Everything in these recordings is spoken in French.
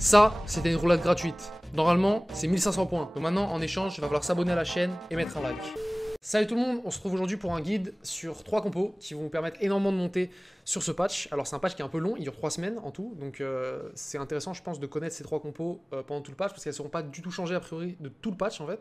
Ça, c'était une roulade gratuite. Normalement, c'est 1500 points. Donc maintenant, en échange, il va falloir s'abonner à la chaîne et mettre un like. Salut tout le monde, on se retrouve aujourd'hui pour un guide sur trois compos qui vont vous permettre énormément de monter sur ce patch. Alors c'est un patch qui est un peu long, il dure 3 semaines en tout, donc euh, c'est intéressant je pense de connaître ces trois compos euh, pendant tout le patch parce qu'elles ne seront pas du tout changées a priori de tout le patch en fait.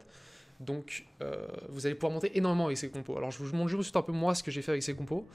Donc euh, vous allez pouvoir monter énormément avec ces compos. Alors je vous montre juste un peu moi ce que j'ai fait avec ces compos.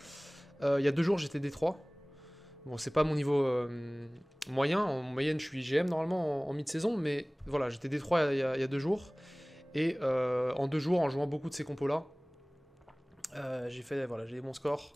il y a deux jours j'étais D3. Bon c'est pas mon niveau moyen, en moyenne je suis GM normalement en, mid-saison, mais voilà j'étais D3 il y, a, il y a deux jours. Et euh, en deux jours, en jouant beaucoup de ces compos-là, euh, j'ai fait, voilà, j'ai mon score.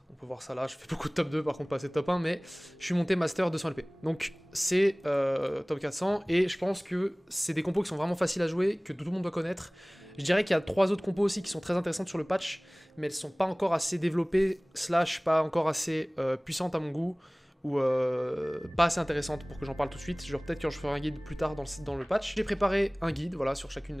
On peut voir ça là, je fais beaucoup de top 2, par contre pas assez de top 1, mais je suis monté master 200 LP. Donc c'est euh, top 400, et je pense que c'est des compos qui sont vraiment faciles à jouer, que tout le monde doit connaître. Je dirais qu'il y a trois autres compos aussi qui sont très intéressantes sur le patch, mais elles sont pas encore assez développées, slash pas encore assez puissantes à mon goût ou euh, pas assez intéressante pour que j'en parle tout de suite. Genre peut-être quand je ferai un guide plus tard dans le, dans le patch. J'ai préparé un guide, voilà, sur chacune,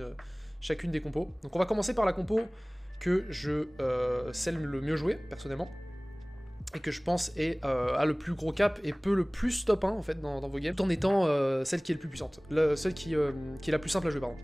euh, chacune des compos. Donc on va commencer par la compo que je euh, celle le mieux joué, personnellement. Et que je pense est, a le plus gros cap et peut le plus top 1 en fait dans, vos games, tout en étant celle qui est le plus puissante. celle qui, qui est la plus simple à jouer, pardon.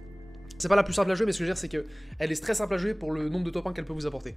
C'est pas la plus simple à jouer, mais ce que je veux dire, c'est qu'elle est très simple à jouer pour le nombre de top 1 qu'elle peut vous apporter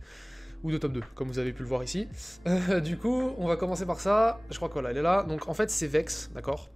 ou de top 2, comme vous avez pu le voir ici. Euh, du coup, on va commencer par ça. Je crois que voilà, est là. Donc en fait, c'est Vex, d'accord?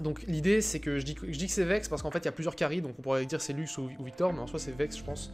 Donc l'idée c'est que je dis, que c'est Vex parce qu'en fait il y a plusieurs carries, donc on pourrait dire c'est Lux ou, Victor, mais en soi c'est Vex je pense.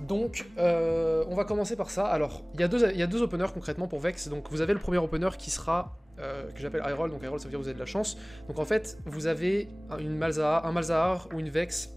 Donc euh, on va commencer par ça. Alors il y, a deux, il y a deux openers concrètement pour Vex, donc vous avez le premier opener qui sera, euh, que j'appelle Iroll, donc Iroll ça veut dire que vous avez de la chance. Donc en fait vous avez une Malzahar, un Malzahar ou une Vex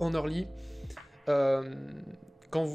en early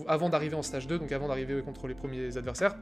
avant d'arriver en stage 2, donc avant d'arriver contre les premiers adversaires.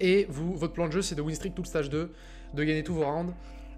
Et vous, votre plan de jeu, c'est de win streak tout le stage 2, de gagner tous vos rounds,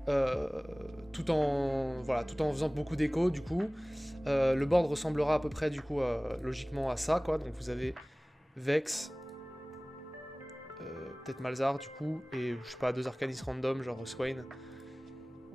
euh, tout, en, voilà, tout en faisant beaucoup d'écho, du coup. Euh, le board ressemblera à peu près, du coup, logiquement à ça, quoi. Donc vous avez Vex, euh, peut-être Malzar, du coup, et je sais pas, deux Arcanis random, genre Swain,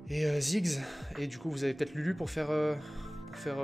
et Ziggs, et du coup vous avez peut-être Lulu pour faire, faire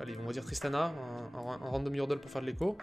allez, on va dire Tristana, un, random yordle pour faire de l'écho.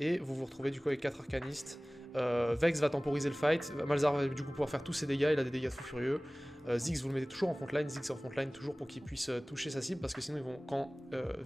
Et vous vous retrouvez du coup avec 4 arcanistes. Euh, Vex va temporiser le fight, Malzar va du coup pouvoir faire tous ses dégâts, il a des dégâts fou furieux. Euh, Ziggs, vous le mettez toujours en frontline, Ziggs en frontline toujours pour qu'il puisse euh, toucher sa cible, parce que sinon, quand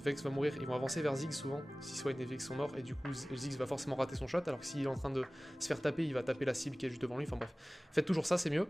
Vex va mourir, ils vont avancer vers Ziggs souvent, si Swain et Vex sont morts, et du coup, Ziggs va forcément rater son shot, alors que s'il est en train de se faire taper, il va taper la cible qui est juste devant lui, enfin bref. Faites toujours ça, c'est mieux.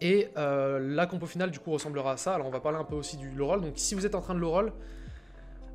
Et la compo finale, du coup, ressemblera à ça. Alors, on va parler un peu aussi du low roll. Donc, si vous êtes en train de low roll,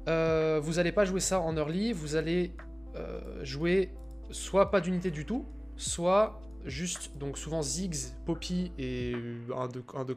euh, vous n'allez pas jouer ça en early, vous allez euh, jouer soit pas d'unité du tout, soit juste, donc souvent Ziggs, Poppy et un de, un de.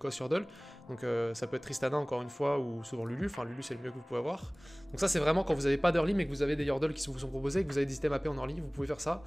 Donc euh, ça peut être Tristana encore une fois, ou souvent Lulu, enfin Lulu c'est le mieux que vous pouvez avoir. Donc ça c'est vraiment quand vous n'avez pas d'early mais que vous avez des Yordle qui vous sont proposés, que vous avez des systèmes AP en early, vous pouvez faire ça.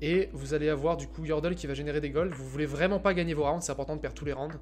Et vous allez avoir du coup Yordle qui va générer des golds. Vous voulez vraiment pas gagner vos rounds, c'est important de perdre tous les rounds.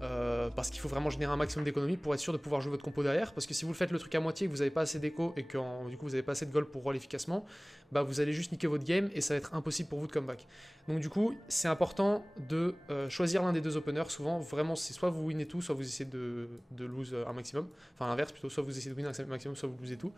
Euh, parce qu'il faut vraiment générer un maximum d'économie pour être sûr de pouvoir jouer votre compo derrière. Parce que si vous le faites le truc à moitié, que vous n'avez pas assez d'écho et que du coup vous n'avez pas assez de gold pour roll efficacement, bah vous allez juste niquer votre game et ça va être impossible pour vous de comeback. Donc du coup, c'est important de euh, choisir l'un des deux openers. Souvent, vraiment, c'est soit vous winnez tout, soit vous essayez de, lose un maximum. Enfin l'inverse plutôt, soit vous essayez de win un maximum, soit vous losez tout.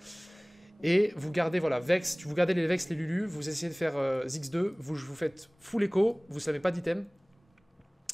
Et vous gardez, voilà, Vex, vous gardez les Vex, les Lulu, vous essayez de faire euh, Zix2, vous, vous faites full echo, vous savez pas d'item,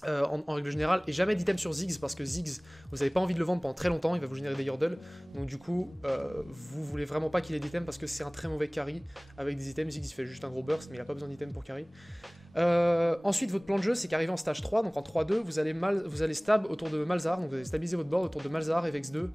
euh, en, règle générale, et jamais d'item sur Ziggs, parce que Ziggs, vous n'avez pas envie de le vendre pendant très longtemps, il va vous générer des yordles, donc du coup, euh, vous voulez vraiment pas qu'il ait d'item, parce que c'est un très mauvais carry avec des items, Ziggs il fait juste un gros burst, mais il a pas besoin d'item pour carry. Euh, ensuite, votre plan de jeu, c'est qu'arrivé en stage 3, donc en 3-2, vous allez, mal, vous allez stab autour de Malzar, donc vous allez stabiliser votre board autour de Malzar, Vex 2,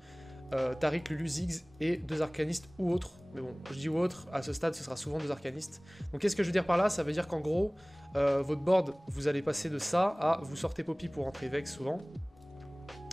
euh, Tariq, Lulu, Ziggs et deux arcanistes ou autres. Mais bon, je dis ou autres, à ce stade, ce sera souvent deux arcanistes. Donc qu'est-ce que je veux dire par là? Ça veut dire qu'en gros, euh, votre board, vous allez passer de ça à vous sortez Poppy pour entrer Vex souvent.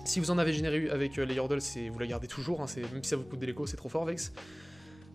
Si vous en avez généré avec euh, les Yordles, vous la gardez toujours, hein, même si ça vous coûte des l'écho, c'est trop fort Vex.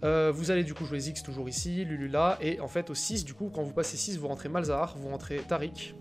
vous allez du coup jouer Ziggs toujours ici, Lulu là, et en fait au 6, du coup, quand vous passez 6, vous rentrez Malzahar, vous rentrez Tariq,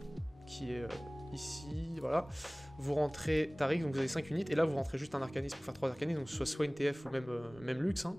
qui est ici, voilà vous rentrez Tariq, donc vous avez 5 unités, et là vous rentrez juste un arcaniste pour faire 3 arcanistes, donc soit Swain TF ou même, euh, même Lux, hein.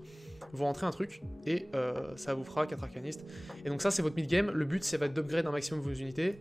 vous rentrez un truc, et euh, ça vous fera 4 arcanistes. Et donc ça c'est votre mid-game, le but c'est d'upgrade un maximum vos unités,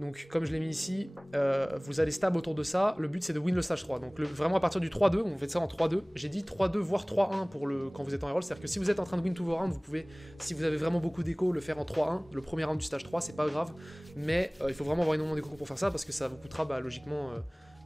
Donc comme je l'ai mis ici, euh, vous allez stab autour de ça. Le but c'est de win le stage 3. Donc vraiment à partir du 3-2, on fait ça en 3-2. J'ai dit 3-2 voire 3-1 pour le quand vous êtes en reroll. C'est-à-dire que si vous êtes en train de win tous vos rounds, vous pouvez, si vous avez vraiment beaucoup d'écho, le faire en 3-1. Le premier round du stage 3, c'est pas grave. Mais euh, il faut vraiment avoir énormément d'écho pour faire ça parce que ça vous coûtera bah, logiquement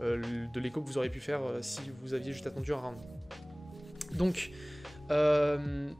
euh, de l'écho que vous auriez pu faire si vous aviez juste attendu un round. Donc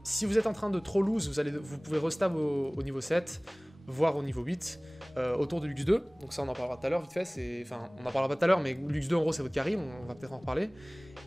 si vous êtes en train de trop lose, vous, allez, vous pouvez restab au niveau 7, voire au niveau 8. Euh, autour de Lux 2. Donc ça, on en parlera tout à l'heure, vite fait. Enfin, on en parlera pas tout à l'heure, mais Lux 2, en gros, c'est votre carry. On va peut-être en reparler.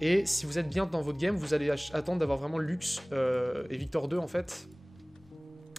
Et si vous êtes bien dans votre game, vous allez attendre d'avoir vraiment Lux euh, et Victor 2, en fait.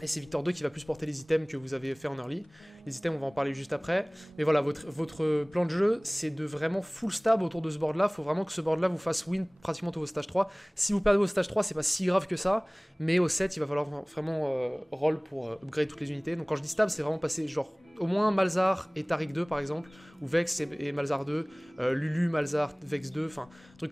Et c'est Victor 2 qui va plus porter les items que vous avez fait en early. Les items, on va en parler juste après. Mais voilà, votre, votre plan de jeu, c'est de vraiment full stab autour de ce board-là. Faut vraiment que ce board-là vous fasse win pratiquement tous vos stage 3. Si vous perdez vos stage 3, c'est pas si grave que ça. Mais au 7, il va falloir vraiment euh, roll pour upgrade toutes les unités. Donc quand je dis stab, c'est vraiment passer genre au moins Malzar et Tariq 2 par exemple, ou Vex et, Malzar 2, euh, Lulu, Malzar, Vex 2, enfin, truc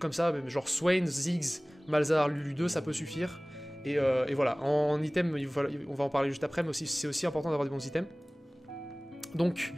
comme ça, genre Swain, Ziggs, Malzar, Lulu 2, ça peut suffire. Et, euh, voilà, en, item, on va en parler juste après, mais c'est aussi important d'avoir des bons items. Donc,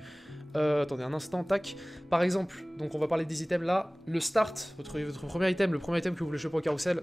euh, attendez un instant, tac. Par exemple, donc on va parler des items là. Le start, votre, premier item, le premier item que vous voulez choper au carrousel,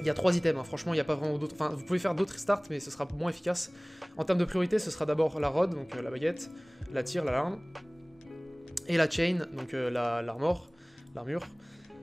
il y a trois items, hein. franchement, il n'y a pas vraiment d'autres. Enfin, vous pouvez faire d'autres starts, mais ce sera moins efficace. En termes de priorité, ce sera d'abord la rod, donc euh, la baguette, la tire, la larme, et la chain, donc euh, l'armor, l'armure.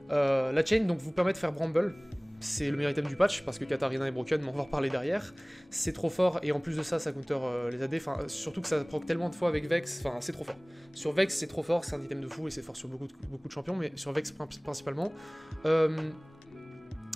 La chain, donc, vous permet de faire Bramble. C'est le meilleur item du patch, parce que Katarina est broken, mais on va en reparler derrière. C'est trop fort, et en plus de ça, ça counter les AD, enfin, surtout que ça proc tellement de fois avec Vex, enfin, c'est trop fort. Sur Vex, c'est trop fort, c'est un item de fou, et c'est fort sur beaucoup de, beaucoup de champions, mais sur Vex principalement.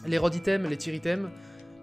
Les rod items, les tier items,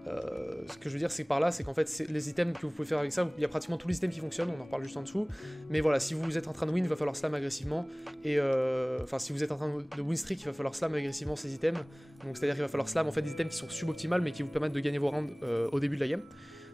euh, ce que je veux dire, c'est par là, c'est qu'en fait, les items que vous pouvez faire avec ça, il y a pratiquement tous les items qui fonctionnent, on en reparle juste en dessous. Mais voilà, si vous êtes en train de win, il va falloir slam agressivement. Et euh, enfin, si vous êtes en train de win streak, il va falloir slam agressivement ces items. Donc, c'est-à-dire qu'il va falloir slam en fait des items qui sont suboptimales, mais qui vous permettent de gagner vos rounds euh, au début de la game.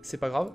C'est pas grave.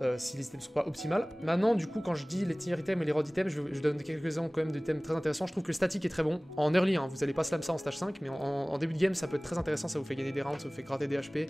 Euh, si les items sont pas optimales. Maintenant, du coup, quand je dis les tier items et les rod items, je, donne quelques exemples quand même d'items très intéressants. Je trouve que le statique est très bon. En early, hein, vous allez pas slam ça en stage 5, mais en, début de game, ça peut être très intéressant. Ça vous fait gagner des rounds, ça vous fait gratter des HP.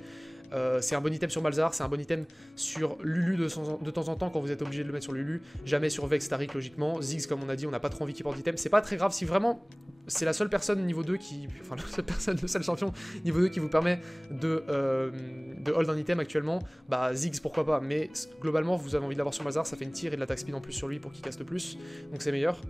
Euh, c'est un bon item sur Malzar, c'est un bon item sur Lulu de, de, temps en temps quand vous êtes obligé de le mettre sur Lulu. Jamais sur Vex, Taric, logiquement. Ziggs, comme on a dit, on n'a pas trop envie qu'il porte d'item. C'est pas très grave si vraiment c'est la seule personne niveau 2 qui. Enfin, la seule personne, le seul champion niveau 2 qui vous permet de, euh, de hold un item actuellement. Bah, Ziggs, pourquoi pas. Mais globalement, vous avez envie de l'avoir sur Mazar, ça fait une tire et de l'attaque speed en plus sur lui pour qu'il casse le plus. Donc c'est meilleur.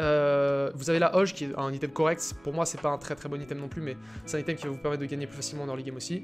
Euh, vous avez la Hoge qui est un item correct. Pour moi, c'est pas un très très bon item non plus, mais c'est un item qui va vous permettre de gagner plus facilement dans les games aussi.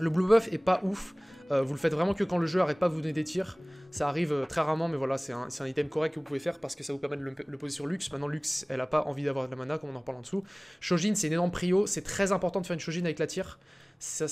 Le blue buff est pas ouf. Euh, vous le faites vraiment que quand le jeu arrête pas de vous donner des tirs. Ça arrive euh, très rarement, mais voilà, c'est un, item correct que vous pouvez faire parce que ça vous permet de le, poser sur Lux. Maintenant, Lux, elle a pas envie d'avoir de la mana, comme on en reparle en dessous. Shojin, c'est une énorme prio. C'est très important de faire une Shojin avec la tire.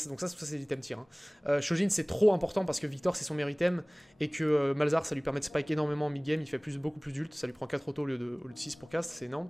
donc ça, c'est l'item tir. Hein. Euh, Shojin, c'est trop important parce que Victor, c'est son meilleur item. Et que Malzar, ça lui permet de spike énormément en mid-game. Il fait beaucoup plus d'ult. Ça lui prend 4 autos au lieu de, au lieu de 6 pour cast. C'est énorme.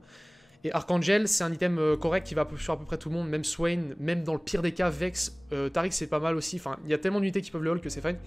Et Archangel, c'est un item euh, correct qui va sur à peu près tout le monde, même Swain, même dans le pire des cas, Vex, euh, Tariq c'est pas mal aussi. Enfin, il y a tellement d'unités qui peuvent le hold que c'est fine.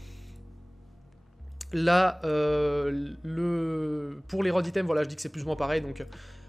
Là, euh, le... pour les rod items, voilà, je dis que c'est plus ou moins pareil. Donc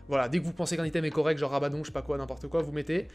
voilà, dès que vous pensez qu'un item est correct, genre Rabadon, je sais pas quoi, n'importe quoi, vous mettez.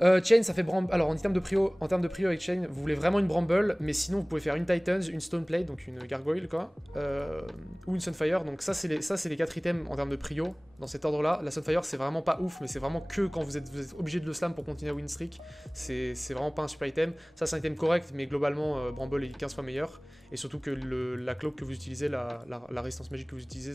Euh, chain, ça fait bramble. Alors en termes de prio, en termes de prio avec Chain, vous voulez vraiment une bramble, mais sinon vous pouvez faire une Titans, une Stone Plate, donc une gargoyle quoi, euh, ou une Sunfire. Donc ça c'est les, ça c'est les quatre items en termes de prio dans cet ordre-là. La Sunfire c'est vraiment pas ouf, mais c'est vraiment que quand vous êtes, obligé de le slam pour continuer à win streak. C'est vraiment pas un super item. Ça c'est un item correct, mais globalement euh, bramble est 15 fois meilleur. Et surtout que la cloak que vous utilisez, la, résistance magique que vous utilisez,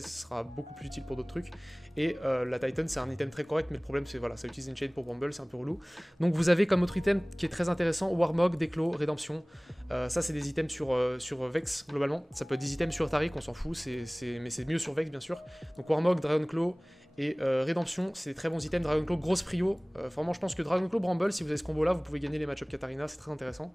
sera beaucoup plus utile pour d'autres trucs. Et la Titan c'est un item très correct, mais le problème c'est voilà, ça utilise une chain pour bramble, c'est un peu relou. Donc vous avez comme autre item qui est très intéressant, Warmog, Déclos, Rédemption. Euh, ça, c'est des items sur, euh, sur Vex, globalement. Ça peut être des items sur Tariq, on s'en fout, mais c'est mieux sur Vex, bien sûr. Donc Warmog, Dragonclaw et euh, Rédemption, c'est des très bons items. Dragonclaw, grosse prio. vraiment, je pense que Dragonclaw, Bramble, si vous avez ce combo-là, vous pouvez gagner les match-up Katarina, c'est très intéressant.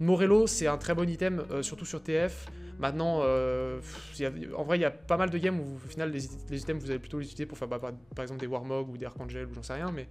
Morello, c'est un très bon item, surtout sur TF. Maintenant, en vrai, il y a pas mal de games où, au final, les, items, vous allez plutôt les utiliser pour faire, bah, par, par, exemple, des Warmog ou des Archangel ou j'en sais rien, mais...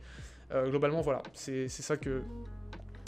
Euh, globalement, voilà, c'est ça que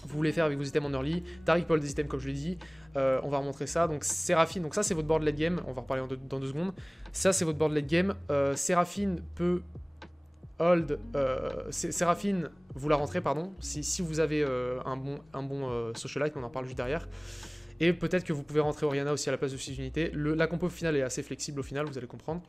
vous voulez faire avec vos items en early. Tariq Paul des items, comme je l'ai dit. Euh, on va remontrer ça. Donc, Séraphine, donc ça, c'est votre board late game. On va reparler dans deux secondes. Ça, c'est votre board late game. Euh, peut hold. Séraphine, vous la rentrez, pardon, si, vous avez un bon, un bon socialite, on en parle juste derrière. Et peut-être que vous pouvez rentrer Oriana aussi à la place de 6 unités. La compo finale est assez flexible au final, vous allez comprendre.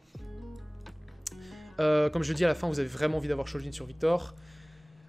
Euh, comme je dis à la fin, vous avez vraiment envie d'avoir Shojin sur Victor.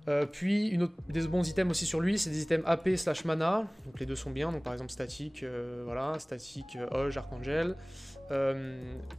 Euh, puis une des bons items aussi sur lui, c'est des items AP slash mana. Donc les deux sont bien. Donc par exemple statique, euh, voilà, statique, Hoge, Archangel.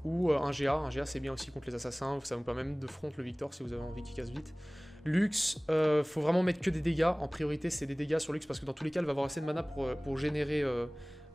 ou un GA. Un GA c'est bien aussi contre les assassins. Ça vous permet même de front le Victor si vous avez envie qu'il casse vite. Lux, faut vraiment mettre que des dégâts. En priorité, c'est des dégâts sur Lux parce que dans tous les cas, elle va avoir assez de mana pour générer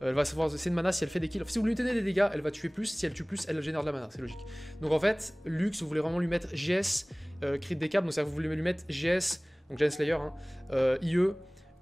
elle va savoir c'est de mana si elle fait des kills. Si vous lui tenez des dégâts, elle va tuer plus. Si elle tue plus, elle génère de la mana. C'est logique. Donc en fait, Lux, vous voulez vraiment lui mettre GS, euh, crit des câbles. Donc ça, vous voulez lui mettre GS, donc Giant Slayer, hein, euh, IE,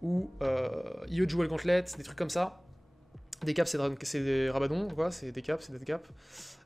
ou euh, IE Jewel Gauntlet, des trucs comme ça. Des caps, c'est des rabadons, quoi. C'est des caps, c'est des caps.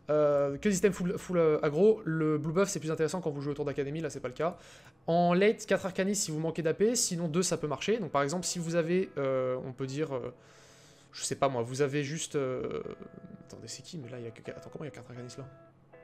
Euh, que système full, full euh, aggro, le blue buff c'est plus intéressant quand vous jouez autour d'académie, là c'est pas le cas. En late, 4 arcanis si vous manquez d'AP, sinon 2 ça peut marcher. Donc par exemple, si vous avez, on peut dire, je sais pas moi, vous avez juste... Euh, attendez, c'est qui Mais là, il y a que... Attends, comment il y a 4 Arcanis là?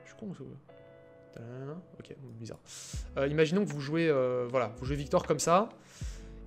Je suis con ou Ok, bizarre. Euh, imaginons que vous jouez, euh, voilà, vous jouez Victor comme ça,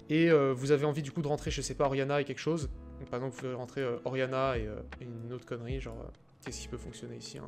et vous avez envie du coup de rentrer, je sais pas, Oriana et quelque chose. Donc, par exemple, vous pouvez rentrer Oriana et, une autre connerie, genre, qu'est-ce qui peut fonctionner ici?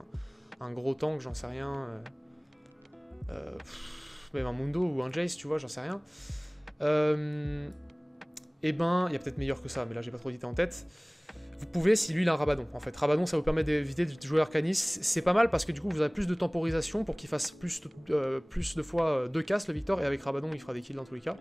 Un, gros tank, j'en sais rien. même un Mundo ou un Jace, tu vois, j'en sais rien. Euh, eh ben, il y a peut-être meilleur que ça, mais là j'ai pas trop d'idées en tête. Vous pouvez, si lui il a un Rabadon, en fait. Rabadon, ça vous permet d'éviter de jouer Arcanis. C'est pas mal parce que du coup vous avez plus de temporisation pour qu'il fasse plus, euh, de fois euh, deux castes le Victor, et avec Rabadon il fera des kills dans tous les cas.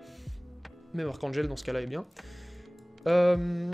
Même Archangel dans ce cas-là est bien. Euh,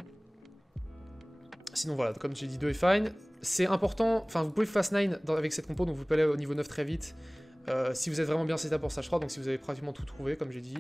sinon voilà, comme j'ai dit, 2 est fine. C'est important, enfin vous pouvez fast 9 avec cette compo, donc vous pouvez aller au niveau 9 très vite. si vous êtes vraiment bien setup pour stage 3, donc si vous avez pratiquement tout trouvé, comme j'ai dit.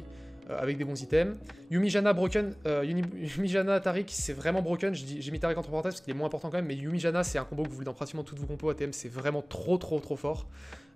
Euh, avec des bons items. Yumijana broken, euh, Yumijana Tarik c'est vraiment broken, j'ai mis Tarik entre parenthèses parce qu'il est moins important quand même, mais Yumijana c'est un combo que vous voulez dans pratiquement toutes vos compos ATM, c'est vraiment trop trop trop fort.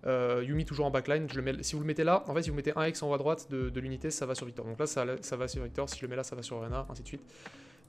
Euh, Yumi toujours en backline, si vous le mettez là, en fait si vous mettez un X en haut à droite de, l'unité, ça va sur Victor. Donc là ça, va sur Victor, si je le mets là ça va sur Arena, ainsi de suite.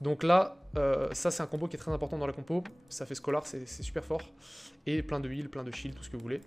Donc là, ça c'est un combo qui est très important dans la compo, ça fait Scholar, c'est super fort. Et plein de heal, plein de shield, tout ce que vous voulez.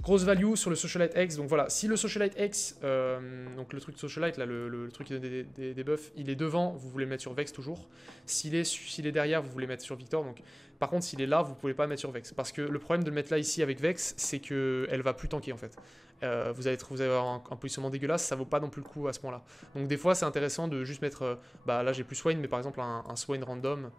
Grosse value sur le Socialite X, donc voilà, si le Socialite X, euh, donc le truc Socialite, là, le, truc qui donne des, buffs, il est devant, vous voulez le mettre sur Vex toujours. S'il est, est derrière, vous voulez mettre sur Victor. Donc, par contre, s'il est là, vous pouvez pas le mettre sur Vex. Parce que le problème de le mettre là, ici, avec Vex, c'est qu'elle va plus tanker, en fait. Euh, vous, allez, vous avoir un, positionnement dégueulasse, ça vaut pas non plus le coup à ce moment-là. Donc des fois, c'est intéressant de juste mettre, euh, bah là j'ai plus Swain, mais par exemple un, un Swain random,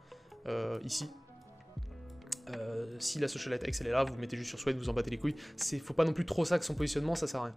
ici, euh, si la socialite X elle est là, vous mettez juste sur Sweat, vous en battez les couilles. C'est, faut pas non plus trop ça que son positionnement, ça sert à rien.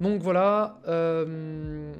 Donc voilà. Euh,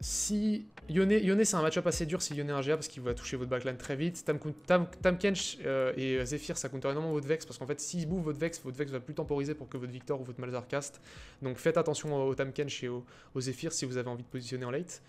si Yone, Yone c'est un match-up assez dur si Yone est un GA parce qu'il va toucher votre backline très vite. Tam, Kench euh, et Zephyr ça counter énormément votre Vex parce qu'en fait s'il bouffe votre Vex, votre Vex va plus temporiser pour que votre Victor ou votre Malzar cast. Donc faites attention au Tam Kench et au, au Zephyr si vous avez envie de positionner en late.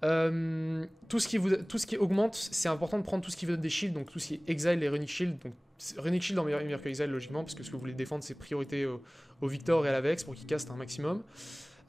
tout, ce qui vous, tout ce qui augmente, c'est important de prendre tout ce qui veut des shields, donc tout ce qui est Exile et Runic Shield, donc Runic Shield en meilleur, que Exile, logiquement, parce que ce que vous voulez défendre, c'est priorité au, Victor et à la Vex pour qu'ils castent un maximum.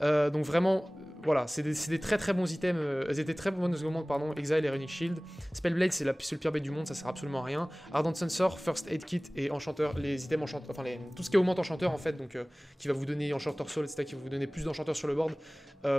Euh, donc vraiment, voilà, c'est des, très très bons items. Euh, elles étaient très bonnes secondes, pardon, Exile et Runic Shield. Spellblade, c'est le pire bête du monde, ça sert absolument à rien. Ardent Sensor, First Aid Kit et Enchanteur, les items enchanteur, enfin tout ce qui augmente Enchanteur en fait, donc euh, qui va vous donner Enchanteur Soul, etc., qui va vous donner plus d'Enchanteur sur le board.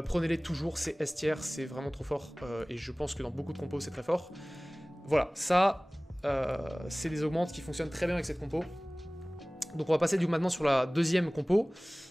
Prenez-les toujours, c'est S tier, c'est vraiment trop fort. et je pense que dans beaucoup de compos, c'est très fort. Voilà, ça, euh, c'est des augmentes qui fonctionnent très bien avec cette compo. Donc on va passer du coup maintenant sur la deuxième compo.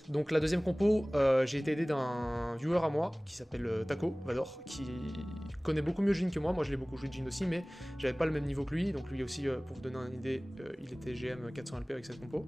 Donc la deuxième compo, euh, j'ai été aidé d'un viewer à moi qui s'appelle euh, Taco Vador, qui connaît beaucoup mieux Jin que moi. Moi je l'ai beaucoup joué Jin aussi, mais j'avais pas le même niveau que lui. Donc lui aussi, pour vous donner une idée, il était GM 400 LP avec cette compo.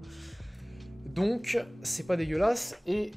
Donc c'est pas dégueulasse. Et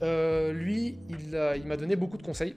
lui, il m'a donné beaucoup de conseils.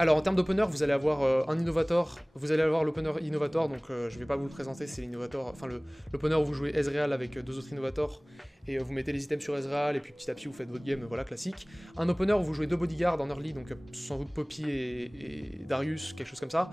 Alors en termes d'opener, vous allez avoir euh, un innovator, vous allez avoir l'opener innovator, donc euh, je ne vais pas vous le présenter, c'est l'innovator, enfin l'opener où vous jouez Ezreal avec euh, deux autres innovators, et vous mettez les items sur Ezreal, et puis petit à petit vous faites votre game, voilà, classique. Un opener où vous jouez deux bodyguards en early, donc sans doute Poppy et, et, Darius, quelque chose comme ça.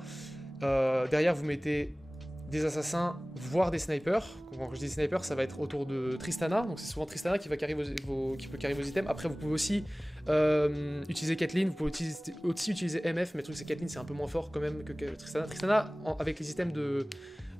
derrière vous mettez des assassins, voire des snipers. Quand je dis snipers, ça va être autour de Tristana. Donc c'est souvent Tristana qui, va vos, qui peut carry vos items. Après, vous pouvez aussi euh, utiliser Kathleen. Vous pouvez aussi, utiliser MF. Mais le truc, c'est Kathleen, c'est un peu moins fort quand même que Tristana. Tristana, avec les items de,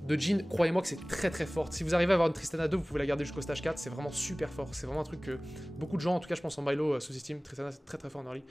de Jean, croyez-moi que c'est très très fort. Si vous arrivez à avoir une Tristana 2, vous pouvez la garder jusqu'au stage 4. C'est vraiment super fort. C'est vraiment un truc que beaucoup de gens, en tout cas, je pense en Milo, euh, sous-estiment. Tristana, c'est très très fort en early.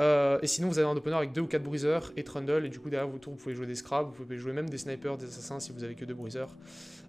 Euh, et sinon, vous avez un opener avec deux ou quatre bruisers et Trundle, et du coup, derrière vos tours, vous pouvez jouer des scraps, vous pouvez jouer même des snipers, des assassins si vous avez que deux bruisers.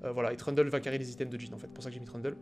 Euh, voilà, et Trundle va carrer les items de Jin en fait, pour ça que j'ai mis Trundle.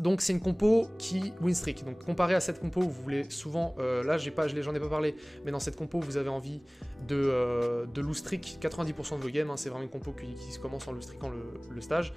Donc c'est une compo qui win streak. Donc comparé à cette compo, vous voulez souvent, euh, là j'ai pas, j'en ai pas parlé, mais dans cette compo vous avez envie de, euh, de lose streak 90% de vos games. Hein. c'est vraiment une compo qui, qui, commence en lose streakant le, stage.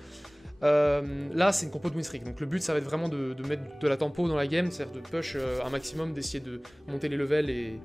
Euh, là c'est une compo de win streak. Donc le but ça va être vraiment de, de mettre de la tempo dans la game, c'est-à-dire de push euh, un maximum, d'essayer de monter les levels et,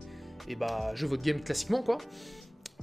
et bah jouer votre game classiquement quoi.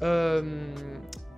Euh,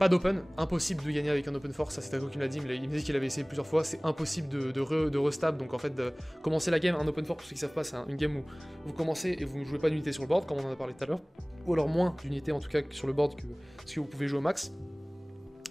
pas d'open, impossible de gagner avec un open force, ça c'est Taco qui me l'a dit, il me dit qu'il avait essayé plusieurs fois, c'est impossible de, de, re, de restab, donc en fait de commencer la game, un open force, pour ceux qui savent pas, c'est une game où vous commencez et vous ne jouez pas d'unité sur le board, comme on en a parlé tout à l'heure, ou alors moins d'unités en tout cas sur le board que ce que vous pouvez jouer au max.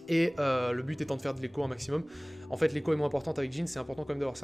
Et euh, le but étant de faire de l'écho un maximum. En fait, l'écho est moins importante avec Jin, c'est important quand même d'avoir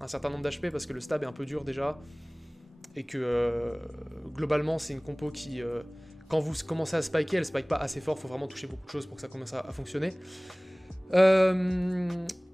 un, certain nombre d'HP parce que le stab est un peu dur déjà. Et que euh, globalement, c'est une compo qui, quand vous commencez à spiker, elle spike pas assez fort, faut vraiment toucher beaucoup de choses pour que ça commence à, fonctionner. Euh,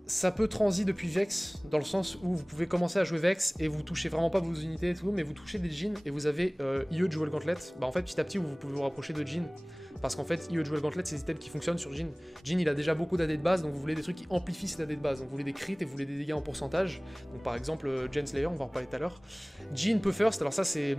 ça peut transi depuis Vex, dans le sens où vous pouvez commencer à jouer Vex et vous touchez vraiment pas vos unités et tout, mais vous touchez des jeans et vous avez euh, IE de jouer le gauntlet. Bah en fait, petit à petit, vous pouvez vous rapprocher de Jin. Parce qu'en fait, jouer le gauntlet, c'est des items qui fonctionnent sur Jin. Jin, il a déjà beaucoup d'AD de base, donc vous voulez des trucs qui amplifient ces AD de base. Donc vous voulez des crits et vous voulez des dégâts en pourcentage. Donc par exemple, euh, Gen Slayer, on va en parler tout à l'heure. Jin peut first, alors ça, c'est.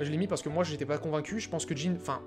Je l'ai mis parce que moi, j'étais pas convaincu. Je pense que Jin. Enfin,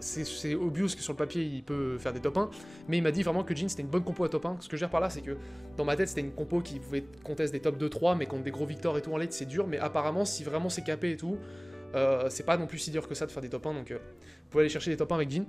c'est obvious que sur le papier, il peut faire des top 1. Mais il m'a dit vraiment que Jin, c'était une bonne compo à top 1. Ce que je veux par là, c'est que dans ma tête, c'était une compo qui pouvait contester des top 2-3, mais contre des gros victoires et tout en late, c'est dur. Mais apparemment, si vraiment c'est capé et tout. Euh, c'est pas non plus si dur que ça de faire des top 1, donc euh, vous pouvez aller chercher des top 1 avec Jin.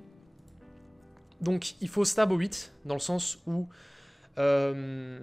Donc il faut stab au 8, dans le sens où euh,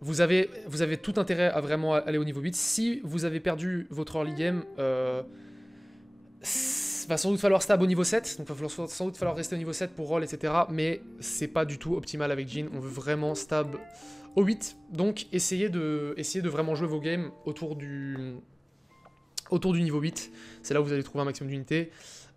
vous, avez, vous avez tout intérêt à vraiment aller au niveau 8. Si vous avez perdu votre early game, va sans doute falloir stab au niveau 7, donc va sans doute falloir rester au niveau 7 pour roll, etc. Mais c'est pas du tout optimal avec Jin, on veut vraiment stab au 8. Donc essayez de, essayez de vraiment jouer vos games autour du, autour du niveau 8. C'est là où vous allez trouver un maximum d'unités.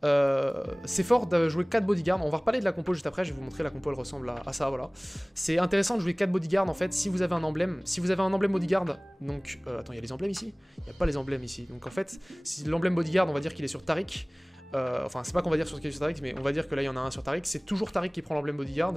Euh, c'est fort de jouer 4 bodyguards. On va reparler de la compo juste après. Je vais vous montrer la compo, elle ressemble à, ça. Voilà. C'est intéressant de jouer 4 bodyguards en fait. Si vous avez un emblème, si vous avez un emblème bodyguard, donc euh, attends, il y a les emblèmes ici? Il n'y a pas les emblèmes ici. Donc en fait, si l'emblème bodyguard, on va dire qu'il est sur Tariq. Euh, enfin, c'est pas qu'on va dire sur, sur Tariq, mais on va dire que là il y en a un sur Tariq. C'est toujours Tariq qui prend l'emblème bodyguard.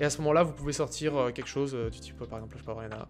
Et à ce moment-là, vous pouvez sortir quelque chose du type, par exemple, je sais pas, rien à.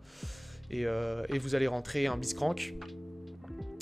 Et, et vous allez rentrer un Biscrank.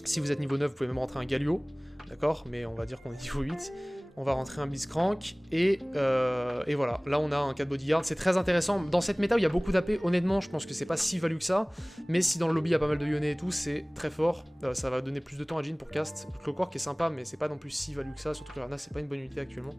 Si vous êtes niveau 9, vous pouvez même rentrer un Galio, d'accord Mais on va dire qu'on est niveau 8. On va rentrer un Blitzcrank, et, euh, voilà, là on a un 4 bodyguard, c'est très intéressant. Dans cette méta où il y a beaucoup d'AP, honnêtement, je pense que c'est pas si value que ça, mais si dans le lobby il y a pas mal de Yone et tout, c'est très fort. Euh, ça va donner plus de temps à Jean pour cast. Clockwork est sympa, mais c'est pas non plus si value que ça, surtout que Rana c'est pas une bonne unité actuellement.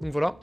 Donc voilà,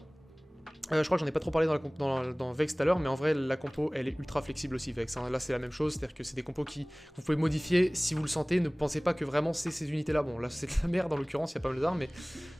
euh, je crois que j'en ai pas trop parlé dans, Vex tout à l'heure, mais en vrai, la compo, elle est ultra flexible aussi, Vex. Hein. Là, c'est la même chose, c'est-à-dire que c'est des compos qui vous pouvez modifier si vous le sentez. Ne pensez pas que vraiment c'est ces unités-là. Bon, là, c'est de la merde, en l'occurrence, il y a pas mal d'armes, mais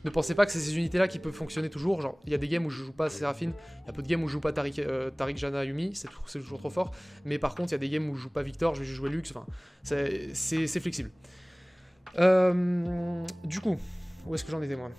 ne pensez pas que c'est ces unités-là qui peuvent fonctionner toujours. Genre, il y a des games où je joue pas Seraphine, il y a peu de games où je joue pas Tariq, euh, Tariq Jana, Yumi, c'est toujours trop fort. Mais par contre, il y a des games où je joue pas Victor, je vais jouer Lux, enfin, c'est flexible. Euh, du coup, où est-ce que j'en étais, moi?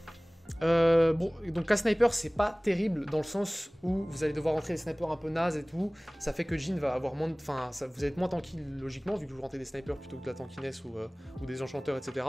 Euh, bon, donc un sniper c'est pas terrible dans le sens où vous allez devoir rentrer des snipers un peu nazes et tout. Ça fait que Jin va avoir moins de. Enfin, vous être moins tranquille logiquement vu que vous rentrez des snipers plutôt que de la tankiness ou, euh, des enchanteurs, etc.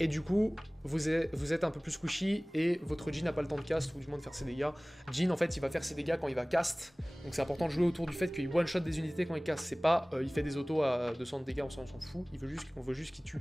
Et du coup, vous êtes, êtes un peu plus squishy et votre Jin n'a pas le temps de cast ou du moins de faire ses dégâts. Jin en fait il va faire ses dégâts quand il va cast. Donc c'est important de jouer autour du fait qu'il one shot des unités quand il cast. C'est pas euh, il fait des autos à 200 de dégâts, on s'en fout. Il veut juste, on veut juste qu'il tue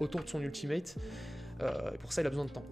autour de son ultimate. Et pour ça il a besoin de temps.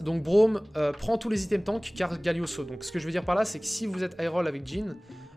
Donc Brome euh, prend tous les items tank car Galio saute. Donc ce que je veux dire par là, c'est que si vous êtes high avec Jin,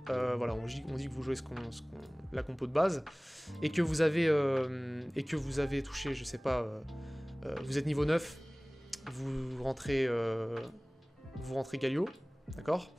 euh, voilà, on dit, que vous jouez la compo de base, et que vous avez, euh, et que vous avez touché, je sais pas, vous êtes niveau 9, vous rentrez, vous rentrez Galio, d'accord?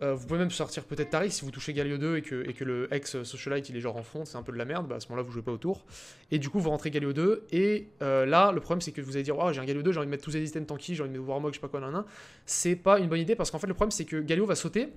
Euh, vous pouvez même sortir peut-être Tariq si vous touchez Galio 2 et que, le ex Socialite il est genre en fond, c'est un peu de la merde, bah à ce moment-là vous jouez pas autour. Et du coup vous rentrez Galio 2 et euh, là le problème c'est que vous allez dire oh, j'ai un Galio 2, j'ai envie de mettre tous les items tanky, j'ai envie de mettre Warmog, je sais pas quoi, nan, C'est pas une bonne idée parce qu'en fait le problème c'est que Galio va sauter,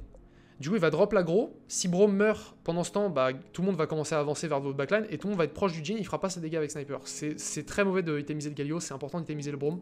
du coup il va drop l'aggro, si Brome meurt pendant ce temps, bah tout le monde va commencer à avancer vers votre backline et tout le monde va être proche du Jin, il fera pas ses dégâts avec Sniper. C'est très mauvais de itemiser le Galio, c'est important d'itemiser le Brome.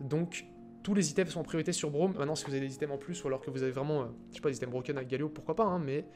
Donc tous les items sont en priorité sur Brome. Maintenant, si vous avez des items en plus, ou alors que vous avez vraiment, euh, je sais pas, des items broken avec Galio, pourquoi pas, hein, mais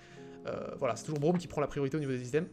euh, voilà, c'est toujours Brome qui prend la priorité au niveau des items.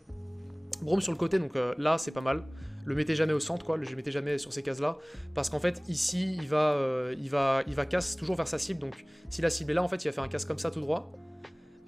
Brome sur le côté, donc euh, là c'est pas mal. Le mettez jamais au centre, quoi. Le mettez jamais sur ces cases-là, parce qu'en fait ici il va, il va, casse toujours vers sa cible. Donc si la cible est là, en fait, il va faire un casse comme ça tout droit.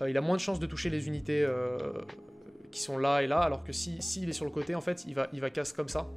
Il a moins de chances de toucher les unités qui sont là et là, alors que si, il est sur le côté, en fait, il va, il va casse comme ça.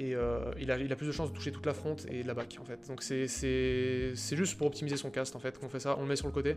Et il, a, il, a, plus de chances de toucher toute la fronte et la back en fait. Donc c'est juste pour optimiser son cast en fait qu'on fait ça, on le met sur le côté.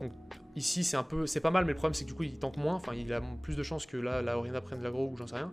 Donc ici c'est un peu, c'est pas mal mais le problème c'est que du coup il tank moins, enfin il a plus de chances que là la Orina prenne de l'aggro ou j'en sais rien.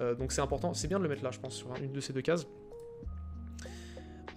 Euh, donc c'est important, c'est bien de le mettre là, je pense, sur une de ces deux cases.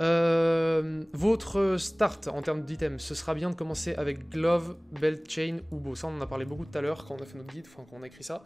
Euh, votre start en termes d'items, ce sera bien de commencer avec Glove, Belt, Chain ou Bow. Ça, on en a parlé beaucoup tout à l'heure quand on a fait notre guide, quand on a écrit ça.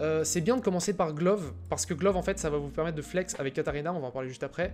Euh, c'est bien de commencer par Glove, parce que Glove, en fait, ça va vous permettre de flex avec Katarina, on va en parler juste après,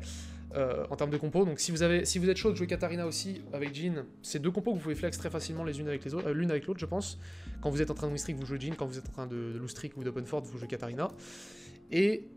en termes de compos. Donc si vous, avez, êtes chaud de jouer Katarina aussi avec Jean, c'est deux compos que vous pouvez flex très facilement les unes avec les autres, l'une avec l'autre, je pense. Quand vous êtes en train de win vous jouez Jean, quand vous êtes en train de, de ou d'open fort, vous jouez Katarina. Et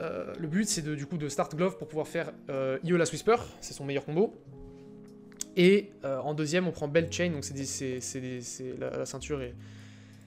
euh, le but, c'est de, du coup de start glove pour pouvoir faire euh, IE Last Whisper, c'est son meilleur combo. Et euh, en deuxième, on prend Belt Chain, donc c'est la, la, ceinture et,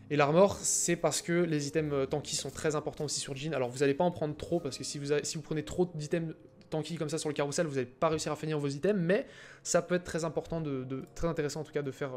et l'armor. C'est parce que les items euh, tanky sont très importants aussi sur Jean. Alors vous n'allez pas en prendre trop, parce que si vous, si vous prenez trop d'items tanky comme ça sur le carrousel, vous n'allez pas réussir à finir vos items, mais ça peut être très important, de, très intéressant en tout cas de faire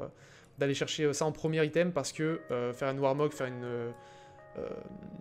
d'aller chercher ça en premier item, parce que faire une Warmog, faire une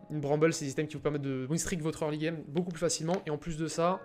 une Bramble, c'est des items qui vous permettent de win votre early game beaucoup plus facilement. Et en plus de ça,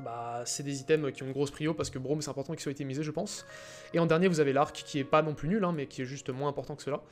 bah, c'est des items qui ont une grosse prio parce que Brome c'est important qu'ils soient itemisés je pense. Et en dernier vous avez l'arc qui est pas non plus nul hein, mais qui est juste moins important que cela.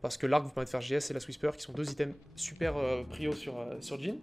Parce que l'arc vous permet de faire GS et la Swisper qui sont deux items super euh, prio sur, euh, sur Jean.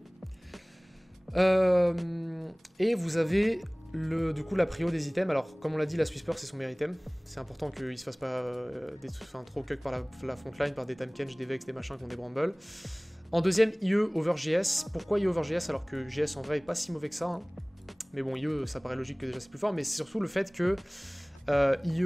et vous avez du coup, la prio des items, alors comme on l'a dit, la Swisper c'est son meilleur item. C'est important qu'il se fasse pas euh, trop cuck par la, frontline, par des time des vex, des machins qui ont des brambles. En deuxième, IE over GS. Pourquoi IE over GS alors que GS en vrai est pas si mauvais que ça hein. Mais bon, IE ça paraît logique que déjà c'est plus fort, mais c'est surtout le fait que euh, IE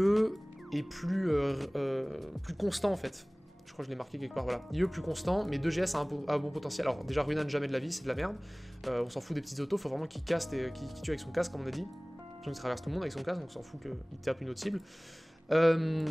est euh, plus constant en fait. Je crois que je l'ai marqué quelque part, voilà. IE plus constant, mais 2GS a un, bon potentiel. Alors déjà, Runan jamais de la vie, c'est de la merde. Euh, on s'en fout des petites autos, faut vraiment qu'il casse et qu'il tue avec son casque, comme on a dit. Donc il traverse tout le monde avec son casque, donc on s'en fout qu'il tape une autre cible. Euh,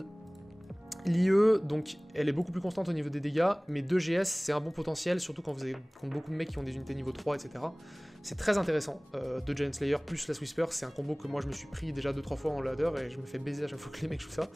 L'IE, donc, elle est beaucoup plus constante au niveau des dégâts, mais 2GS, c'est un bon potentiel, surtout quand vous avez contre beaucoup de mecs qui ont des unités niveau 3, etc. C'est très intéressant. Euh, de Giant Slayer plus la Whisper, c'est un combo que moi je me suis pris déjà 2-3 fois en ladder et je me fais baiser à chaque fois que les mecs jouent ça.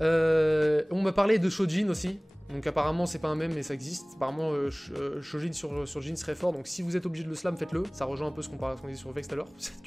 Euh, on m'a parlé de Shojin aussi. Donc apparemment c'est pas un même mais ça existe. Apparemment euh, euh, Shojin sur, sur Jin serait fort. Donc si vous êtes obligé de le slam, faites-le. Ça rejoint un peu ce qu'on disait sur Vex tout à l'heure.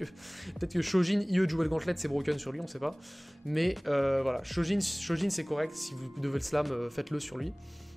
Peut-être que, Shojin, IE Jewel Gauntlet c'est broken sur lui, on sait pas. Mais voilà, Shojin, c'est correct. Si vous devez le slam, faites-le sur lui.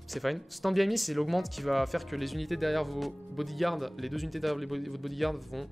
C'est fine. Stand by c'est l'augmente qui va faire que les unités derrière vos bodyguards, les deux unités derrière votre bodyguard vont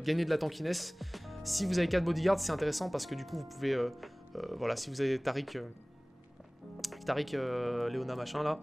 gagner de la tankiness. Si vous avez 4 bodyguards, c'est intéressant parce que du coup vous pouvez voilà, si vous avez Tariq, euh, Tariq euh, Léona machin là,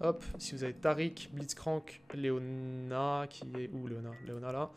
hop, si vous avez Tariq, Blitzcrank, Léona, qui est où Léona Léona là,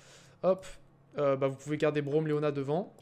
hop, bah, vous pouvez garder Brome Léona devant,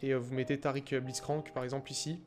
et vous mettez Tariq Blitzcrank par exemple ici,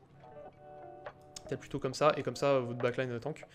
peut-être plutôt comme ça, et comme ça votre backline tank.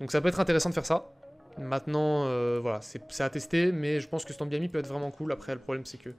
Donc ça peut être intéressant de faire ça. Maintenant, voilà, c'est à tester, mais je pense que Stambiami peut être vraiment cool. Après, le problème c'est que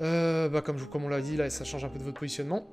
euh, bah comme, comme on l'a dit, là, ça change un peu de votre positionnement.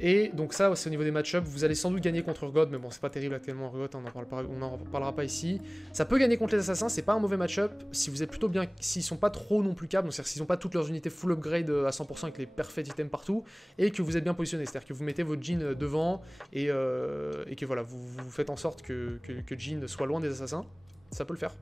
Et donc ça, c'est au niveau des match-ups. Vous allez sans doute gagner contre God, mais bon, c'est pas terrible actuellement God, on n'en parlera pas ici. Ça peut gagner contre les assassins, c'est pas un mauvais match-up. Si vous êtes plutôt bien, s'ils sont pas trop non plus câbles, c'est-à-dire s'ils ont pas toutes leurs unités full upgrade euh, à 100% avec les parfaits items partout, et que vous êtes bien positionné, c'est-à-dire que vous mettez votre jean euh, devant, et, et que voilà, vous, vous, faites en sorte que, que, que Jean soit loin des assassins, ça peut le faire.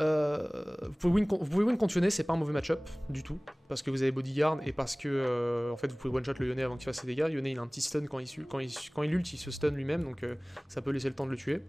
Euh, vous, pouvez win, vous win c'est pas un mauvais match-up du tout, parce que vous avez bodyguard et parce que euh, en fait vous pouvez one-shot le Yone avant qu'il fasse ses dégâts. Yone il a un petit stun quand il, quand il, quand il ult, il se stun lui-même, donc euh, ça peut laisser le temps de le tuer.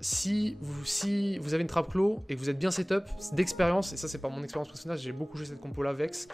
si, vous, si vous avez une trap claw et que vous êtes bien setup, d'expérience, et ça c'est par mon expérience personnelle, j'ai beaucoup joué cette compo là, Vex,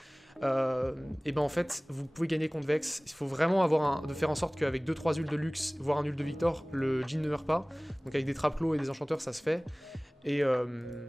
et ben en fait vous pouvez gagner contre Vex. Il faut vraiment avoir de faire en sorte qu'avec 2-3 ults de luxe, voire un ult de Victor, le Jin ne meurt pas. Donc avec des trap claw et des enchanteurs ça se fait. Euh,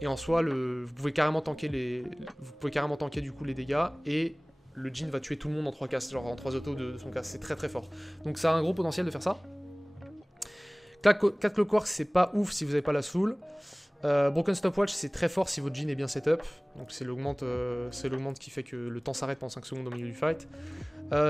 et, en soi, vous pouvez carrément tanker les, vous pouvez carrément tanker du coup les dégâts et le Jin va tuer tout le monde en 3 castes, genre en 3 autos de, son casse, c'est très très fort. Donc ça a un gros potentiel de faire ça. 4 Clockwork, c'est pas ouf si vous n'avez pas la soul. Euh, Broken Stopwatch, c'est très fort si votre jean est bien setup. Donc c'est l'augmente, euh, c'est l'augmente qui fait que le temps s'arrête pendant 5 secondes au milieu du fight.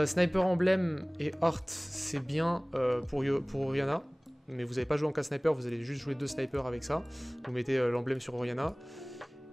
Sniper Emblem et Heart, c'est bien pour, pour Oriana. Mais vous n'allez pas jouer en cas sniper, vous allez juste jouer deux snipers avec ça. Vous mettez euh, l'emblème sur Oriana.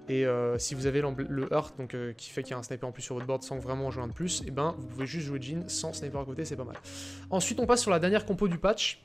Et euh, si vous avez le Heart, donc, euh, qui fait qu'il y a un sniper en plus sur votre board sans vraiment en jouer un de plus, et ben vous pouvez juste jouer Jean sans sniper à côté, c'est pas mal. Ensuite, on passe sur la dernière compo du patch.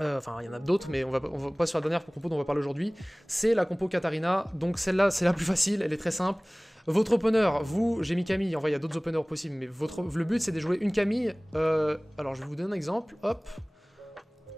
Enfin, il y en a d'autres, mais on va, on pas sur la dernière compo dont on va parler aujourd'hui. C'est la compo Katarina. Donc celle-là, c'est la plus facile, elle est très simple. Votre opener, vous, j'ai mis Camille, en vrai il y a d'autres openers possibles, mais votre, le but c'est de jouer une Camille. alors je vais vous donner un exemple, hop.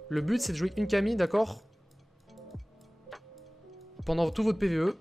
Le but c'est de jouer une Camille, d'accord Pendant tout votre PVE.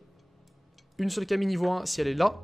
Une seule Camille niveau 1 si elle est là.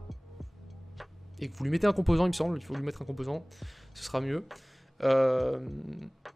Et que vous lui mettez un composant, il me semble, il faut lui mettre un composant, ce sera mieux. Euh,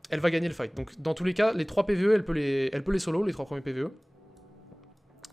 elle va gagner le fight. Donc dans tous les cas, les 3 PVE, elle peut les, solo, les 3 premiers PVE.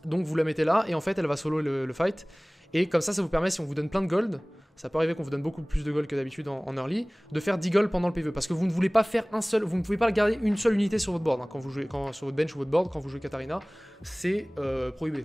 Donc vous la mettez là, et en fait elle va solo le fight. Et comme ça, ça vous permet, si on vous donne plein de gold, ça peut arriver qu'on vous donne beaucoup plus de gold que d'habitude en, early, de faire 10 gold pendant le PVE. Parce que vous ne voulez pas faire un seul, vous ne pouvez pas garder une seule unité sur votre board, hein, quand vous jouez, sur votre bench ou votre board, quand vous jouez Katarina, c'est euh, prohibé.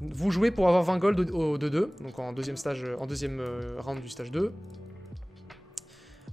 Vous jouez pour avoir 20 gold au, au 2-2, donc en deuxième stage, en deuxième euh, round du stage 2.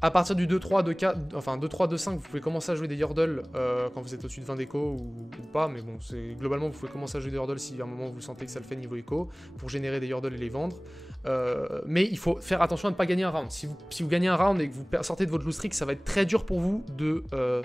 À partir du 2-3, 2-4, enfin 2-3, 2-5, vous pouvez commencer à jouer des yordles euh, quand vous êtes au-dessus de 20 d'écho ou, pas, mais bon, globalement vous pouvez commencer à jouer des yordles si à un moment vous sentez que ça le fait niveau écho, pour générer des yordles et les vendre. Euh, mais il faut faire attention à ne pas gagner un round. Si vous, gagnez un round et que vous sortez de votre loose streak, ça va être très dur pour vous de, euh,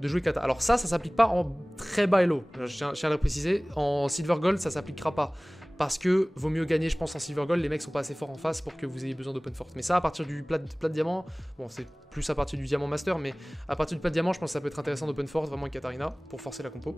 de jouer kata. Alors ça, ça s'applique pas en très bas elo, je tiens, je tiens à le préciser. En silver gold, ça s'appliquera pas. Parce que vaut mieux gagner, je pense, en silver gold. Les mecs sont pas assez forts en face pour que vous ayez besoin d'open force. Mais ça, à partir du plat, de diamant, bon, c'est plus à partir du diamant master, mais à partir du plat de diamant, je pense que ça peut être intéressant d'open force vraiment avec Katarina pour forcer la compo.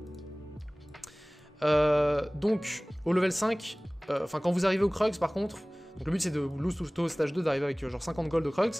Euh, donc, au level 5, euh, enfin, quand vous arrivez au Krugs, par contre, le but c'est de lose to, stage 2, d'arriver avec euh, genre 50 gold au Krugs.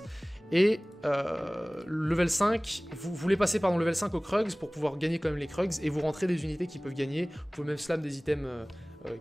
Et euh, level 5, vous voulez passer par le level 5 au Krugs pour pouvoir gagner quand même les Krugs et vous rentrez des unités qui peuvent gagner. Vous même slam des items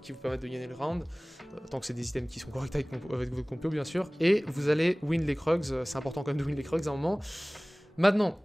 qui vous permettent de gagner le round, euh, tant que c'est des items qui sont corrects avec, votre compo bien sûr. Et vous allez win les Krugs, euh, c'est important quand même de win les Krugs à un moment. Maintenant,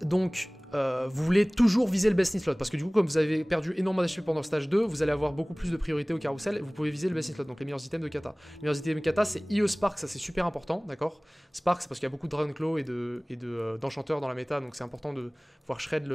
donc euh, vous voulez toujours viser le best in slot parce que du coup comme vous avez perdu énormément d'HP pendant le stage 2 vous allez avoir beaucoup plus de priorité au carrousel et vous pouvez viser le best in slot donc les meilleurs items de kata les meilleurs items de kata c'est IE Spark ça c'est super important d'accord? Spark c'est parce qu'il y a beaucoup de Dragon Claw et de et de, euh, d'enchanteurs dans la méta donc c'est important de voir Shred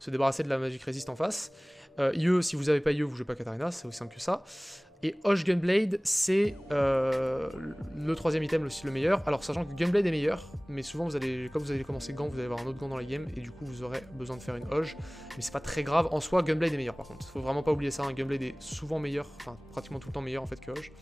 se débarrasser de la Magic Resist en face euh, si vous avez pas IE vous jouez pas Katarina c'est aussi simple que ça et Hosh Gunblade, c'est euh, le troisième item, aussi le meilleur. Alors, sachant que Gunblade est meilleur, mais souvent, vous allez, comme vous allez commencer gant, vous allez avoir un autre gant dans la game, et du coup, vous aurez besoin de faire une Hosh. Mais c'est pas très grave. En soi, Gunblade est meilleur, par contre. Faut vraiment pas oublier ça. Un Gunblade est souvent meilleur, enfin, pratiquement tout le temps meilleur, en fait, que Hosh.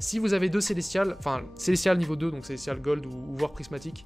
Si vous avez deux Célestials, enfin, Célestial niveau 2, donc Célestial Gold ou, voire Prismatique,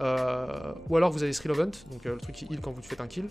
euh, ou alors vous avez Srilevant, donc euh, le truc qui heal quand vous faites un kill,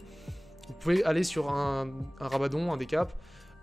vous pouvez aller sur un, Rabadon, un Decap,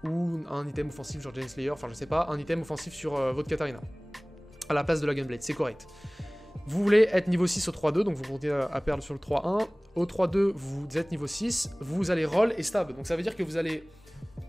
ou un item offensif genre Giant Slayer, enfin je sais pas, un item offensif sur euh, votre Katarina. À la place de la Gunblade, c'est correct. Vous voulez être niveau 6 au 3-2, donc vous comptez à perdre sur le 3-1. Au 3-2, vous êtes niveau 6, vous allez roll et stab. Donc ça veut dire que vous allez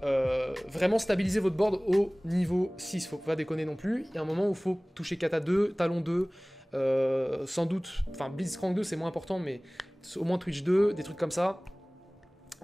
euh, vraiment stabiliser votre board au niveau 6. Faut pas déconner non plus. Il y a un moment où il faut toucher Kata 2, Talon 2, euh, sans doute, enfin Blitzcrank 2 c'est moins important, mais au moins Twitch 2, des trucs comme ça.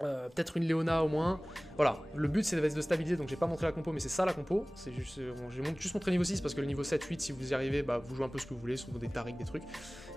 Euh, peut-être une Léona au moins. Voilà, le but c'est de stabiliser, donc j'ai pas montré la compo, mais c'est ça la compo. C'est juste, euh, j'ai juste montré niveau 6 parce que le niveau 7, 8, si vous y arrivez, bah, vous jouez un peu ce que vous voulez, sur des tariques, des trucs.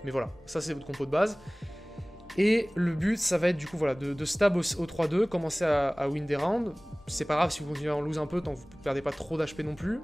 Mais voilà, ça c'est votre compo de base. Et le but, ça va être du coup voilà, de, stab au, au 3-2, commencer à, win des rounds. C'est pas grave si vous continuez en lose un peu, tant que vous perdez pas trop d'HP non plus.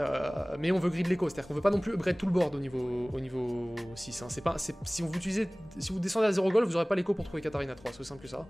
Euh, mais on veut grid l'écho, c'est-à-dire qu'on veut pas non plus upgrade tout le board au niveau, au niveau 6. hein. Pas, si, vous si vous descendez à 0 gold, vous aurez pas l'écho pour trouver Katarina 3, c'est aussi simple que ça.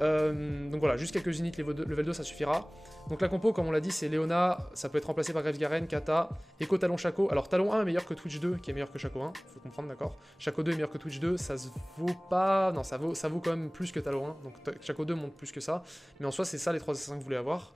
Euh, donc voilà, juste quelques unités level 2, level 2, ça suffira. Donc la compo, comme on l'a dit, c'est Leona, ça peut être remplacé par Graves Garen, Kata, Echo Talon Shaco. Alors Talon 1 est meilleur que Twitch 2, qui est meilleur que Shaco 1, faut comprendre, d'accord Shaco 2 est meilleur que Twitch 2, ça vaut pas. Non, ça vaut, ça vaut quand même plus que Talon 1, donc Shaco 2 monte plus que ça. Mais en soi, c'est ça les 3 assassins que vous voulez avoir.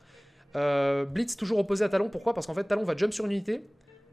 Euh, Blitz toujours opposé à Talon, pourquoi? Parce qu'en fait, Talon va jump sur une unité,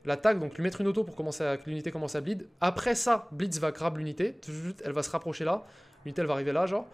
l'attaque, donc lui mettre une auto pour commencer que l'unité commence à bleed. Après ça, Blitz va grab l'unité, elle va se rapprocher là, l'unité elle va arriver là, genre,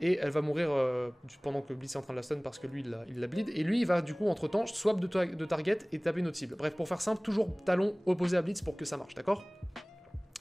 et elle va mourir euh, pendant que Blitz est en train de la stun parce que lui il la, il bleed, et lui il va du coup entre temps swap de, ta- de target et taper une autre cible. Bref, pour faire simple, toujours Talon opposé à Blitz pour que ça marche, d'accord?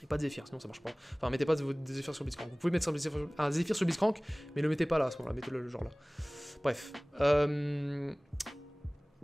Et pas de Zephyr, sinon ça marche pas. Enfin, mettez pas de, Zephyr sur Blitzcrank. Vous pouvez mettre un Zephyr, sur Blitzcrank, mais le mettez pas là à ce moment-là, mettez-le le genre là. Bref. Euh,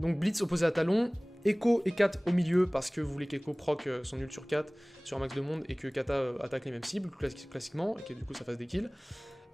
donc Blitz opposé à Talon. Echo et Kat au milieu parce que vous voulez qu'Echo proc euh, son nul sur 4 sur un max de monde et que Kata euh, attaque les mêmes cibles classiquement et que du coup ça fasse des kills.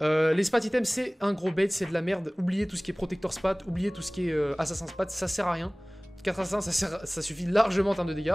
les spat items c'est un gros bait, c'est de la merde. Oubliez tout ce qui est protector spat, oubliez tout ce qui est assassin spat, ça sert à rien. 4 assassins ça suffit largement en termes de dégâts.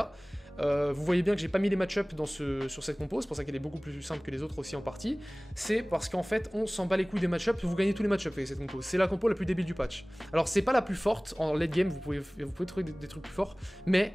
Euh, vous voyez bien que j'ai pas mis les match-up ce, sur cette compo, c'est pour ça qu'elle est beaucoup plus simple que les autres aussi en partie. C'est parce qu'en fait, on s'en bat les couilles des match-up, vous gagnez tous les match-up avec cette compo. C'est la compo la plus débile du patch. Alors, c'est pas la plus forte en late game, vous pouvez, trouver des, trucs plus forts, mais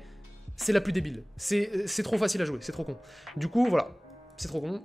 c'est la plus débile. C'est trop facile à jouer, c'est trop con. Du coup, voilà, c'est trop con.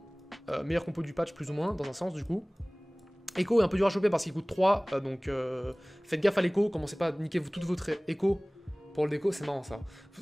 Euh, meilleure compo du patch, plus ou moins, dans un sens, du coup. Echo est un peu dur à choper parce qu'il coûte 3, euh, donc faites gaffe à l'écho, commencez pas à niquer toute votre écho pour le déco, c'est marrant ça.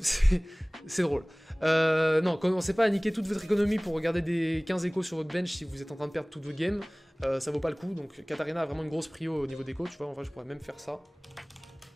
c'est drôle. Euh, non, commencez pas à niquer toute votre économie pour regarder des 15 échos sur votre bench si vous êtes en train de perdre toutes vos games. Euh, ça vaut pas le coup. Donc Katarina a vraiment une grosse prio au niveau déco, tu vois. En vrai, je pourrais même faire ça.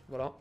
Voilà.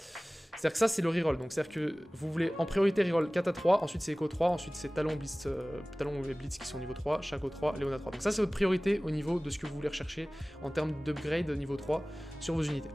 C'est-à-dire que ça, c'est le reroll. Donc, c'est-à-dire que vous voulez en priorité reroll Kata 3, ensuite c'est Echo 3, ensuite c'est Talon, Blitz, euh, Talon et Blitz qui sont au niveau 3, Shaco 3, Léona 3. Donc, ça, c'est votre priorité au niveau de ce que vous voulez rechercher en termes d'upgrade niveau 3 sur vos unités.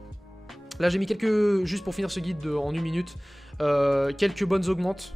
Là, j'ai mis quelques, juste pour finir ce guide en une minute, euh, quelques bonnes augmentes.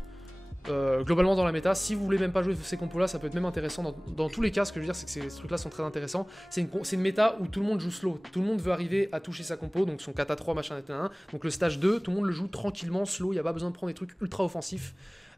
Euh, globalement dans la méta, si vous voulez même pas jouer ces compos là, ça peut être même intéressant dans, tous les cas. Ce que je veux dire, c'est que ces, trucs là sont très intéressants. C'est une, une, méta où tout le monde joue slow, tout le monde veut arriver à toucher sa compo, donc son kata 3, machin, etc. Donc le stage 2, tout le monde le joue tranquillement, slow, il n'y a pas besoin de prendre des trucs ultra offensifs.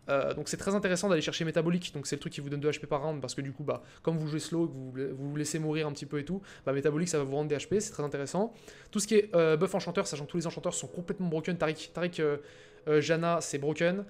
Euh, donc c'est très intéressant d'aller chercher métabolique, donc c'est le truc qui vous donne 2 HP par round, parce que du coup, bah, comme vous jouez slow, vous vous, laissez mourir un petit peu et tout, bah, métabolique ça va vous rendre des HP, c'est très intéressant. Tout ce qui est euh, buff enchanteur, sachant que tous les enchanteurs sont complètement broken, Tariq, Tariq euh, Jana c'est broken,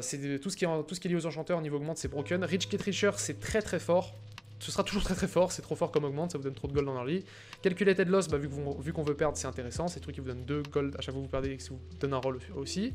c'est tout, ce qui est, tout ce qui est lié aux enchanteurs, niveau augmente c'est broken. Rich Ketricher c'est très très fort, ce sera toujours très très fort, c'est trop fort comme augmente, ça vous donne trop de gold dans l'early. Calculated loss, bah, vu qu'on veut perdre, c'est intéressant, c'est le truc qui vous donne 2 gold à chaque fois que vous perdez et que vous donne un roll aussi.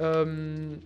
Euh,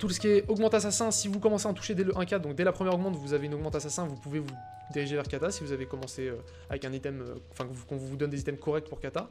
tout ce qui est augmente assassin, si vous commencez à en toucher dès le 1-4, donc dès la première augmente, vous avez une augmente assassin, vous pouvez vous diriger vers kata si vous avez commencé euh, avec un item, euh, enfin qu'on vous donne des items corrects pour kata.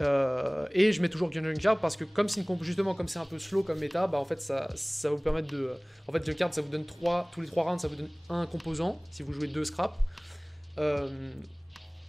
Euh, et je mets toujours Junkard parce que comme c'est justement comme c'est un peu slow comme méta, bah en fait ça, ça vous permettre de. En fait Junkard ça vous donne 3, tous les 3 rounds ça vous donne un composant si vous jouez 2 scraps.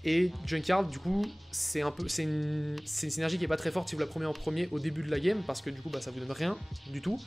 et Junkard du coup c'est un peu c'est une, une, synergie qui est pas très forte si vous la prenez en premier au début de la game parce que du coup bah ça vous donne rien du tout.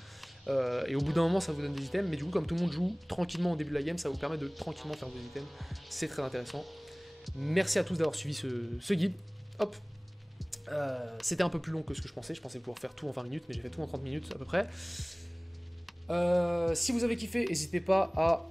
Euh, et au bout d'un moment, ça vous donne des items. Mais du coup, comme tout le monde joue tranquillement au début de la game, ça vous permet de tranquillement faire vos items. C'est très intéressant. Merci à tous d'avoir suivi ce, guide. Hop. Euh, c'était un peu plus long que ce que je pensais. Je pensais pouvoir faire tout en 20 minutes, mais j'ai fait tout en 30 minutes à peu près. Euh, si vous avez kiffé, n'hésitez pas à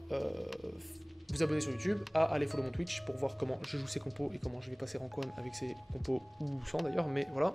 vous abonner sur YouTube, à aller follow mon Twitch pour voir comment je joue ces compos et comment je vais passer en avec ces compos ou sans d'ailleurs, mais voilà.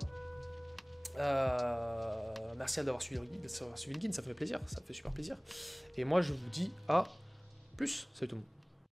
Euh, merci d'avoir suivi, suivi le guide, ça fait plaisir, ça fait super plaisir. Et moi je vous dis à plus, salut tout le monde.